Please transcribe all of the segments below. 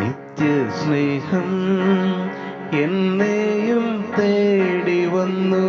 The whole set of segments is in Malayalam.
നിത്യസ്നേഹം എന്നെയും തേടി വന്നു.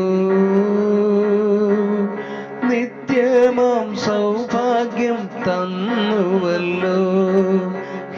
നിത്യമാം സൗഭാഗ്യം തന്നുവല്ലോ.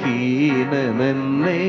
ഹീനനെന്നെ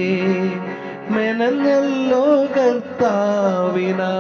മെനഞ്ഞല്ലോ കർത്താവിനാ.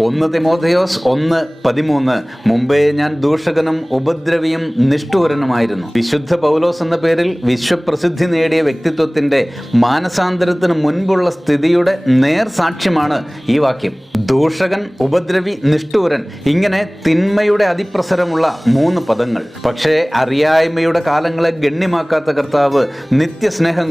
ഒന്ന് തിമോഥയോസ് ഒന്ന് പതിമൂന്ന്. മുമ്പേ ഞാൻ ദൂഷകനും ഉപദ്രവിയും നിഷ്ഠൂരനുമായിരുന്നു. വിശുദ്ധ പൗലോസ് എന്ന പേരിൽ വിശ്വപ്രസിദ്ധി നേടിയ വ്യക്തിത്വത്തിന്റെ മാനസാന്തരത്തിന് മുൻപുള്ള സ്ഥിതിയുടെ നേർ സാക്ഷ്യമാണ് ഈ വാക്യം. ദൂഷകൻ ഉപദ്രവി നിഷ്ഠൂരൻ ഇങ്ങനെ തിന്മയുടെ അതിപ്രസരമുള്ള മൂന്ന് പദങ്ങൾ. പക്ഷേ അറിയായ്മയുടെ കാലങ്ങളെ ഗണ്യമാക്കാത്ത കർത്താവ് നിത്യസ്നേഹം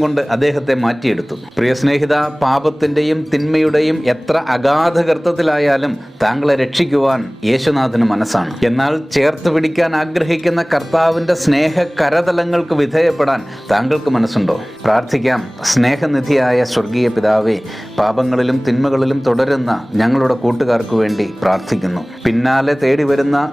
കൊണ്ട് അദ്ദേഹത്തെ മാറ്റിയെടുത്തു. പ്രിയ സ്നേഹിത പാപത്തിന്റെയും തിന്മയുടെയും എത്ര അഗാധ കർത്തത്തിലായാലും താങ്കളെ രക്ഷിക്കുവാൻ യേശുനാഥന് മനസ്സാണ്. എന്നാൽ ചേർത്ത് പിടിക്കാൻ ആഗ്രഹിക്കുന്ന കർത്താവിന്റെ സ്നേഹ കരതലങ്ങൾക്ക് വിധേയപ്പെടാൻ താങ്കൾക്ക് മനസ്സുണ്ടോ? പ്രാർത്ഥിക്കാം. സ്നേഹനിധിയായ സ്വർഗീയ പിതാവേ പാപങ്ങളിലും തിന്മകളിലും തുടരുന്ന ഞങ്ങളുടെ കൂട്ടുകാർക്ക് വേണ്ടി പ്രാർത്ഥിക്കുന്നു. പിന്നാലെ തേടി വരുന്ന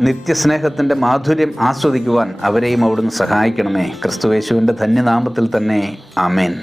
നിത്യസ്നേഹത്തിന്റെ മാധുര്യം ആസ്വദിക്കുവാൻ അവരെയും അവിടുന്ന് സഹായിക്കണമേ. ക്രിസ്തുവേശുവിന്റെ ധന്യനാമത്തിൽ തന്നെ. ആമേൻ.